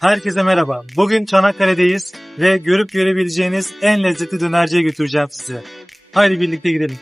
Herkese merhaba. Bugün Çanakkale'deyiz ve görüp görebileceğiniz en lezzetli dönerciye götüreceğim sizi. Haydi birlikte gidelim.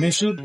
Meşhur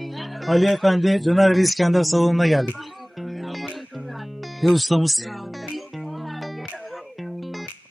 Ali Efendi Döner ve İskender salonuna geldik. Ve ustamız.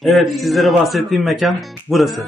Evet sizlere bahsettiğim mekan burası.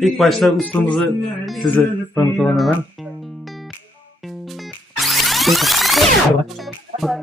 İlk başta ustamızı size tanıtalım hemen.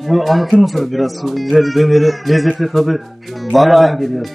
Bu anlatır mısınız biraz? Güzel döneri, lezzeti, tadı Valla nereden geliyor?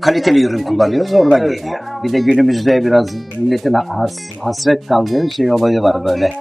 kaliteli ürün kullanıyoruz oradan geliyor. Bir de günümüzde biraz milletin has, hasret kaldığı şey olayı var böyle.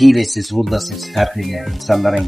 Hilesiz, hurdasız, tertemiz insanların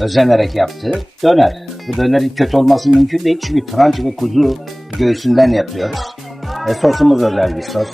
özenerek yaptığı döner. Bu dönerin kötü olması mümkün değil çünkü tranç ve kuzu göğsünden yapıyoruz. E, sosumuz özel bir sos.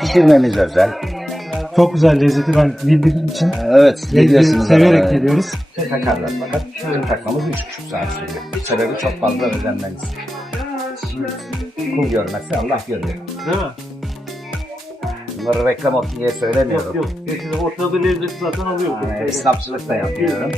Pişirmemiz özel. Çok güzel lezzeti ben bildiğim için E, Evet, biliyorsunuz. severek ama- geliyoruz. Takarlar fakat bizim takmamız üç buçuk saat sürüyor. Sebebi çok fazla özenmeniz. Kul görmezse Allah görüyor. Değil mi? Bunları reklam olsun diye söylemiyorum. Yok yok. Kesinlikle o tadı lezzeti zaten alıyor. Yani esnafçılık da yapıyorum.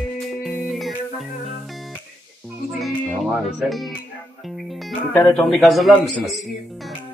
Ama maalesef. Bir tane tombik hazırlar mısınız?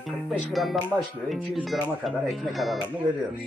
45 gramdan başlıyor. 200 grama kadar ekmek aralarını veriyoruz.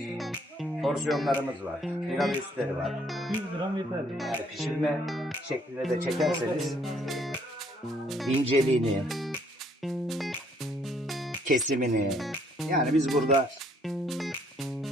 Porsiyonlarımız var. Pilav üstleri var. 100 gram yeterli. Yani pişirme şekline de çekerseniz inceliğini, kesimini yani biz burada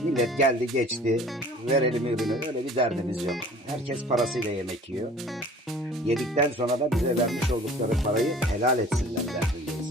millet geldi geçti verelim ürünü öyle bir derdimiz yok. Herkes parasıyla yemek yiyor. Yedikten sonra da bize vermiş oldukları parayı helal etsinler derdindeyiz.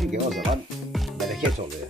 Çünkü o zaman bereket oluyor.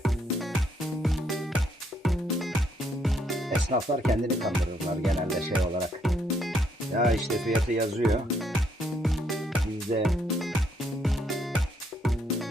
Esnaflar kendini kandırırlar genelde şey olarak. Ya işte fiyatı yazıyor. Biz de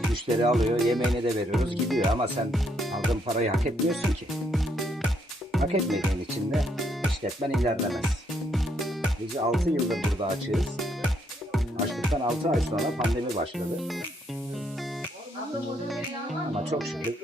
müşteri alıyor, yemeğini de veriyoruz, gidiyor. Ama sen aldığın parayı hak etmiyorsun ki. Hak etmediğin için de işletmen ilerlemez. Biz 6 yıldır burada açığız. Açtıktan 6 ay sonra pandemi başladı. Ama çok şükür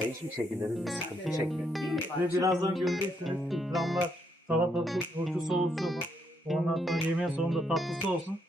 hiçbir şekilde bir sıkıntı çekmedik. Ve birazdan göreceksiniz ikramlar, salatası, turşusu olsun. Ondan sonra yemeğin sonunda tatlısı olsun.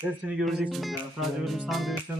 Hepsini göreceksiniz yani. Sadece böyle bir sandviç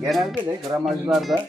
Genelde de gramajlarda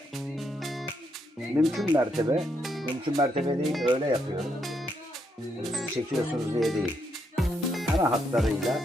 mümkün mertebe, mümkün mertebe değil öyle yapıyorum. Çekiyorsunuz diye değil. Ana hatlarıyla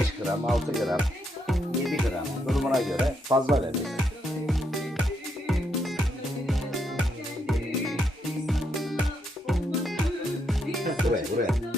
5 gram, 6 gram, 7 gram durumuna göre fazla veriyorum. Buraya, buraya.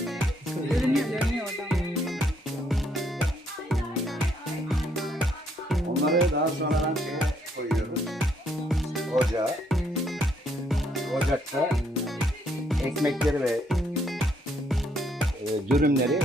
Dürümleri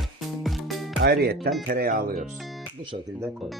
ayrıyetten tereyağı alıyoruz. Bu şekilde koy.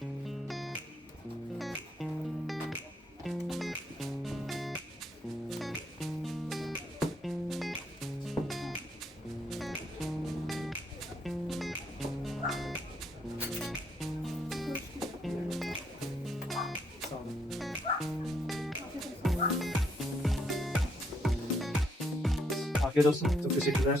Afiyet olsun. Çok teşekkürler.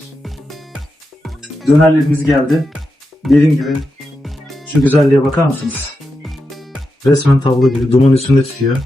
Dönerlerimiz geldi. Dediğim gibi şu güzelliğe bakar mısınız? Resmen tablo gibi duman üstünde tutuyor.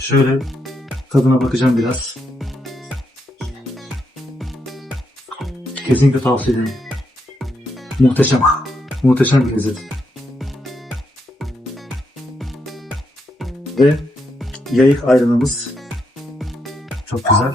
Şöyle tadına bakacağım biraz. Kesinlikle tavsiye ederim. Muhteşem. Muhteşem bir lezzet. Ve yayık ayranımız. Çok güzel.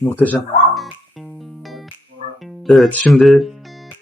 Muhteşem. Evet şimdi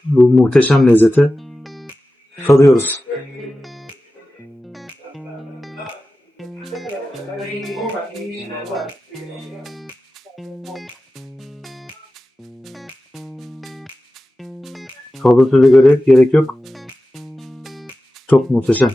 bu muhteşem lezzeti tadıyoruz. Söze göre gerek yok. Çok muhteşem.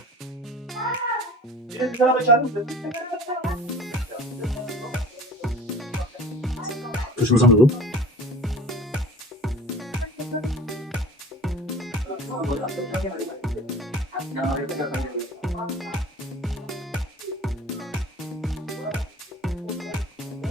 Tuşumuzu alalım.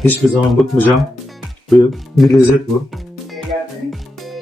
Hiçbir zaman bıkmayacağım. Bir, bir lezzet bu.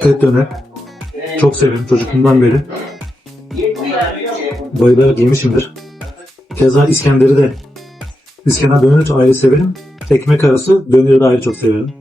Et döner. Çok seviyorum çocukluğumdan beri. Bayılarak yemişimdir. Keza İskender'i de İskender döneri ayrı severim. Ekmek arası döneri de ayrı çok severim.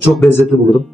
Çok lezzetli bulurum.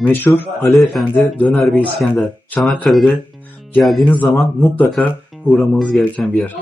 Meşhur Ali Efendi Döner ve İskender. Çanakkale'de geldiğiniz zaman mutlaka uğramanız gereken bir yer.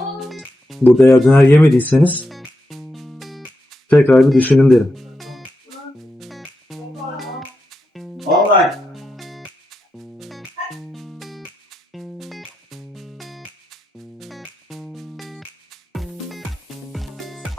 Burada eğer döner yemediyseniz tekrar bir düşünün derim.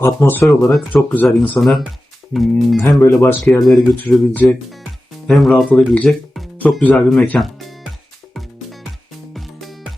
Atmosfer olarak çok güzel insanı hmm, hem böyle başka yerlere götürebilecek hem rahatlatabilecek çok güzel bir mekan.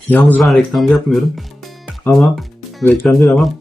Yalnız ben reklam yapmıyorum ama reklam değil ama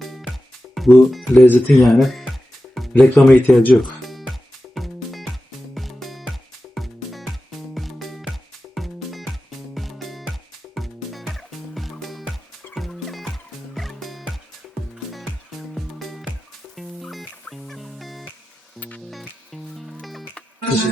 bu lezzetin yani reklama ihtiyacı yok.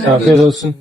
Afiyet olsun.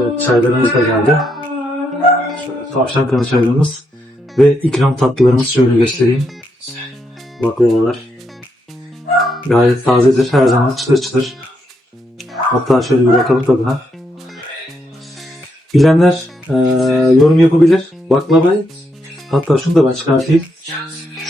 Evet, çaylarımız da geldi. Şöyle tavşan kanı çaylarımız ve ikram tatlılarımız şöyle göstereyim. Baklavalar. Gayet tazedir. Her zaman çıtır çıtır. Hatta şöyle bir bakalım tadına. Bilenler eee, yorum yapabilir. Baklavayı hatta şunu da ben çıkartayım.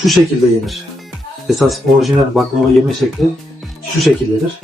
Şu şekilde yenir. Esas orijinal baklava yeme şekli şu şekildedir.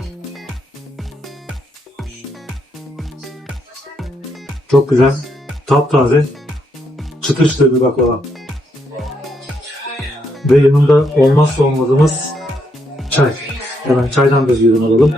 Çok güzel, taptaze, çıtır çıtır bir baklava. Ve yanında olmazsa olmadığımız çay. Hemen çaydan da bir yudum alalım.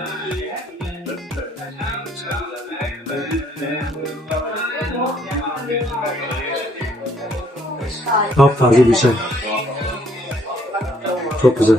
Taptaze bir çay. Çok güzel.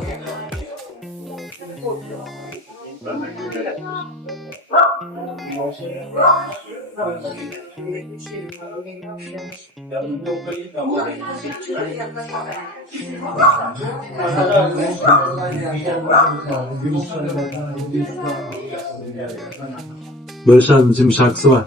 Barış abimizin bir şarkısı var.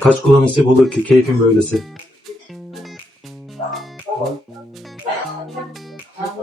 Kaç nasip olur ki keyfin böylesi. Thank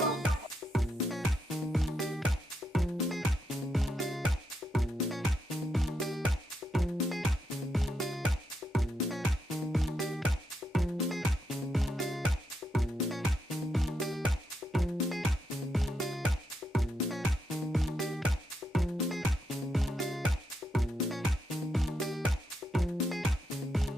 you.